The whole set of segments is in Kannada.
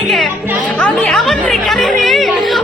ಅವರಿಗೆ ಅವ್ನು ಯಾವತ್ರಿ ಕರೀರಿ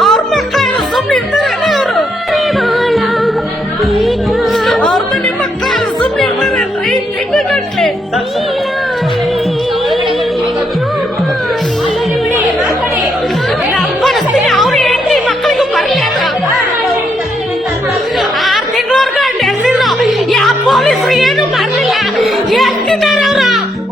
ಅವ್ರ ಮಕ್ಕಳು ಸುಮ್ಮನೆ ಇರ್ತಾರೆ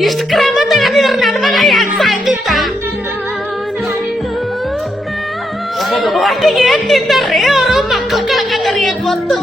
ಇಷ್ಟು ಕ್ರಮ ತಗೊಂಡಿದ್ರು ನನ್ನ ಮಗ ಯಾಕೆ ಸಾಯ್ತಿತ್ತ ಒಟ್ಟಿಗೆ ಏನ್ ತಿಂತಾರ್ರಿ ಅವರು ಮಕ್ಕಳು ಕಳ್ಕೊಂಡ್ರಿ ಗೊತ್ತು?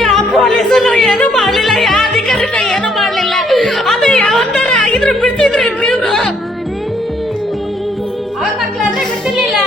ಯಾವ ಪೊಲೀಸ್ ಏನು ಮಾಡ್ಲಿಲ್ಲ ಯಾವ ಅಧಿಕಾರಿನ ಏನು ಮಾಡ್ಲಿಲ್ಲ? ಅದು ಯಾವತ್ತರ ಆಗಿದ್ರು ಬಿಡ್ತಿದ್ರಿ ಬಿಡ್ತಿರ್ಲಿಲ್ಲ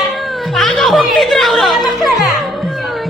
ಆಗ ಹೋಗ್ತಿದ್ರು ಅವರು.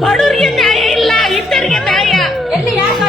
ಬಡವ್ರಿಗೆ ನ್ಯಾಯ ಇಲ್ಲ ಇದ್ದರಿಗೆ ನ್ಯಾಯ. ಎಲ್ಲಿ ಯಾಕೆ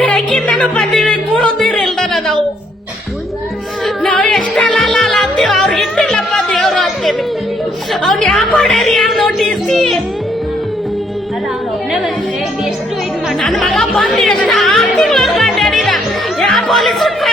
ಬೇಕಿಂದನೂ ಬಂದೀವಿ. ಕೂಡೋದಿರ ಇಲ್ದನ ನಾವು. ನಾವು ಎಷ್ಟೆಲ್ಲ ಅಲ್ಲ ಅಂತೀವಿ ಅವ್ರು ಇದ್ದಿಲ್ಲಪ್ಪ ದೇವ್ರು ಅಂತೀವಿ. ಅವ್ನ ಯಾವ ಮಾಡ್ಯಾರಿ ಯಾರು ನೋಟಿಸಿ? ನನ್ನ ಮಗ ಬಂದು